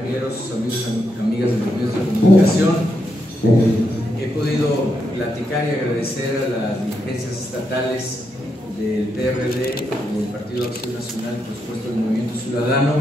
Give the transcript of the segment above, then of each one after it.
compañeros, amigos, amigas de los medios de comunicación. He podido platicar y agradecer a las dirigencias estatales del PRD, del Partido Acción Nacional, por supuesto del Movimiento Ciudadano.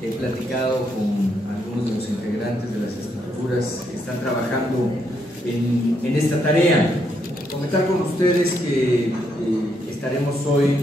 He platicado con algunos de los integrantes de las estructuras que están trabajando en, esta tarea. Comentar con ustedes que eh, estaremos hoy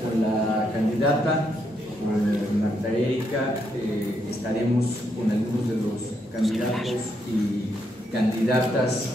con la candidata Marta Erika, eh, estaremos con algunos de los candidatos y candidatas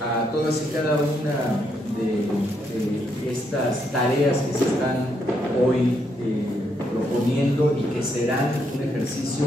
a todas y cada una de, estas tareas que se están hoy eh, proponiendo y que serán un ejercicio,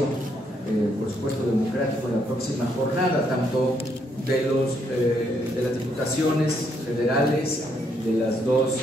eh, por supuesto, democrático en la próxima jornada, tanto de, los, de las diputaciones federales, de las dos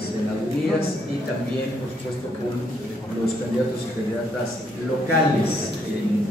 senadurías y también, por supuesto, con los candidatos y candidatas locales en